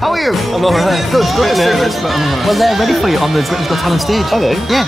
How are you? I'm all right. Good, good to nervous, but I'm all right. Well, they're ready for you on the Britain's Got Talent stage. Are they? Yeah.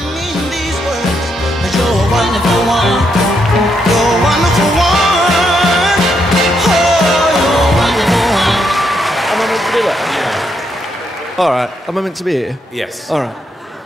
Am I meant to be there? All right. Am I meant to be here? Yes. All right.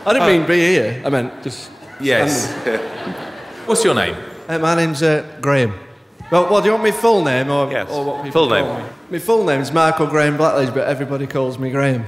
I didn't Uh, mean be here. I meant just. Yes. What's your name? Uh, my name's uh, Graham. Well, what do you want my full name or, Yes. or what people Full name. call me? My full name's Michael Graham Blackledge, but everybody calls me Graham.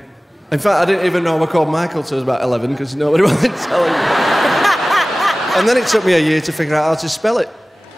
In fact, I didn't even know I was called Michael till I was about 11 because nobody wanted telling me. and then it took me a year to figure out how to spell it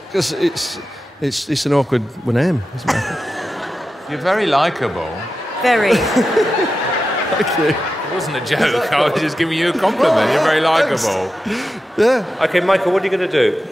because it's, it's, it's an awkward name. It's Michael. You're very likable. Very. Thank you. It wasn't a joke. I was just giving you a compliment. You're very likable. Yeah. Okay, Michael, what are you going to do?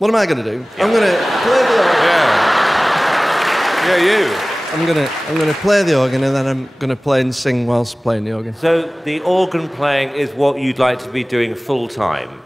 What am I going to do? I'm going to play the organ. Yeah. Yeah, you. I'm going to I'm going to play the organ and then I'm going to play and sing whilst playing the organ. So, the organ playing is what you'd like to be doing full time?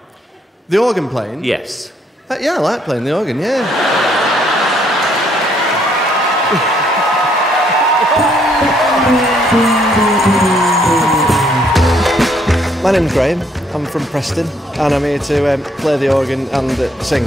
The organ playing? Yes. Uh, yeah, I like playing the organ. Yeah. My name's Graham. I'm from Preston, and I'm here to um, play the organ and uh, sing.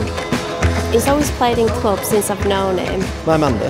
He's always played in clubs since I've known him. My Amanda.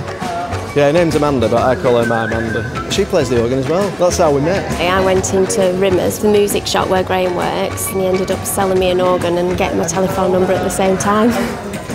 Yeah, her name's Amanda, but I call her my Amanda. She plays the organ as well. That's how we met. I went into Rimmers, the music shop where Graham works, and he ended up selling me an organ and getting my telephone number at the same time.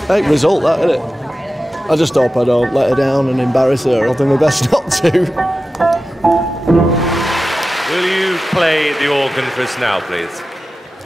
Hey, result that, isn't it? I just hope I don't let her down and embarrass her. I'll do my best not to. Will you play the organ for us now, please?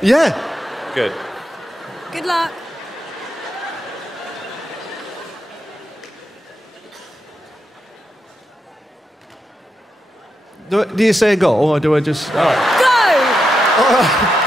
Yeah. Good. Good luck. Do, do you say go or do I just? All right. Go! Look,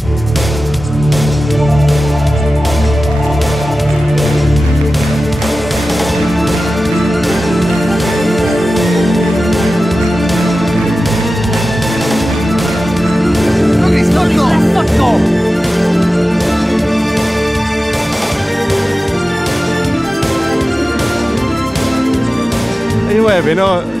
Are you waving?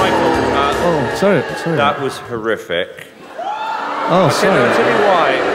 Michael, uh, Oh, sorry, sorry. that was horrific. oh, Can I tell sorry. you why?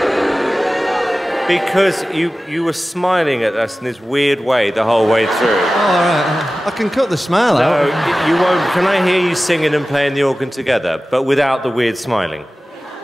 Because you, you were smiling at us in this weird way the whole way through. Oh, all right. I can cut the smile No, out. y- you won't. Can I hear you singing and playing the organ together, but without the weird smiling?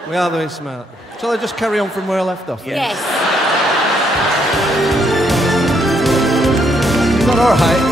We are doing smile. Shall I just carry on from where I left off? Yes. Is that all right?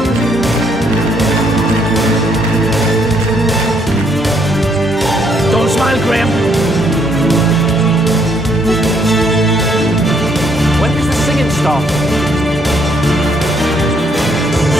stop.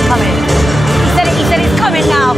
Va bene. Italy, Italy is coming now.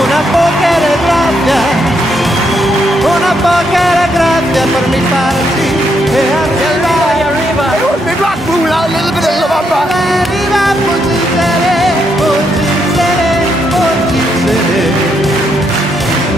Una poca grazia, una poca grazia per mi farci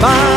Bam,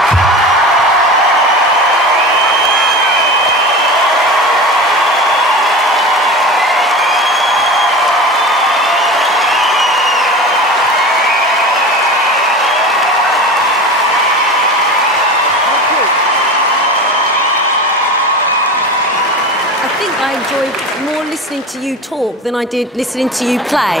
enjoyed more listening to you talk than I did listening to you play.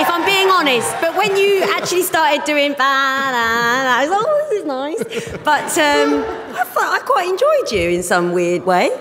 if I'm being honest. But when you actually started doing ba I was like, oh, this is nice. But um, I, thought, I quite enjoyed you in some weird way.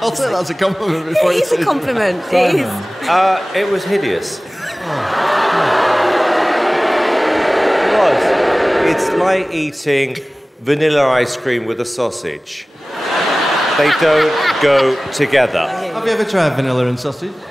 I'll take that as a compliment before It you a compliment. It is. Uh, it was hideous. It was. It's like eating vanilla ice cream with a sausage. They don't go together. Have you ever tried vanilla and sausage? And I,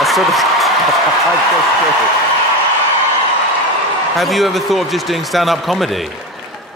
I sort of Have you ever thought of just doing stand-up comedy?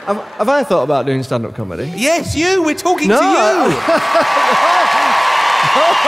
Have, have I thought about doing stand-up comedy? Yes, you. We're talking No, to you. Oh, I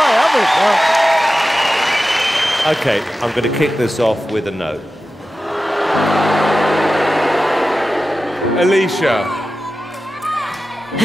haven't. no. Okay, I'm going to kick this off with a no. Alicia.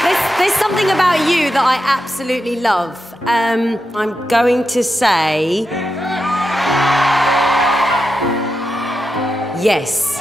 There's, there's something about you that I absolutely love. Um, I'm going to say. Yes.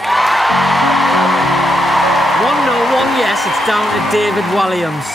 One no, one yes. It's down to David Walliams.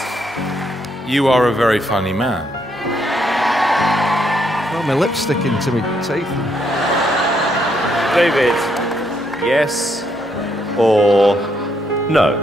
You are a very funny man. Oh, my lip's sticking to my teeth. David, yes or no?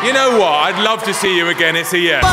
You know what? I'd love to see you again. It's a yes. Does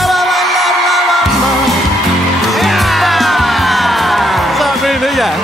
that mean a yes?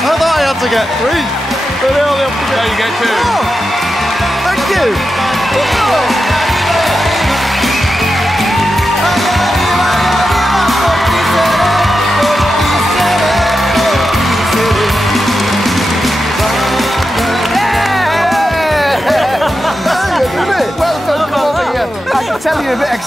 I thought I had to get three. But I only have to There get... you go too. Oh, thank you. Oh.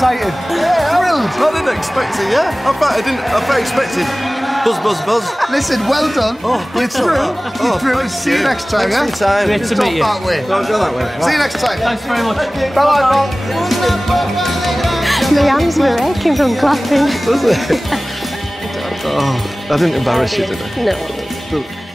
Tell you're a bit excited. Thrilled. I didn't expect it, yeah. In fact, I didn't. I expected buzz, buzz, buzz. Listen, well done. Oh. you're through. Oh. You're oh. through. See you next time, Thanks yeah? for your time. Great to meet you. that way. Don't go that way. See you next time. Thanks very much. Bye-bye, Paul. My arms were aching from clapping. I didn't embarrass you, did I? No.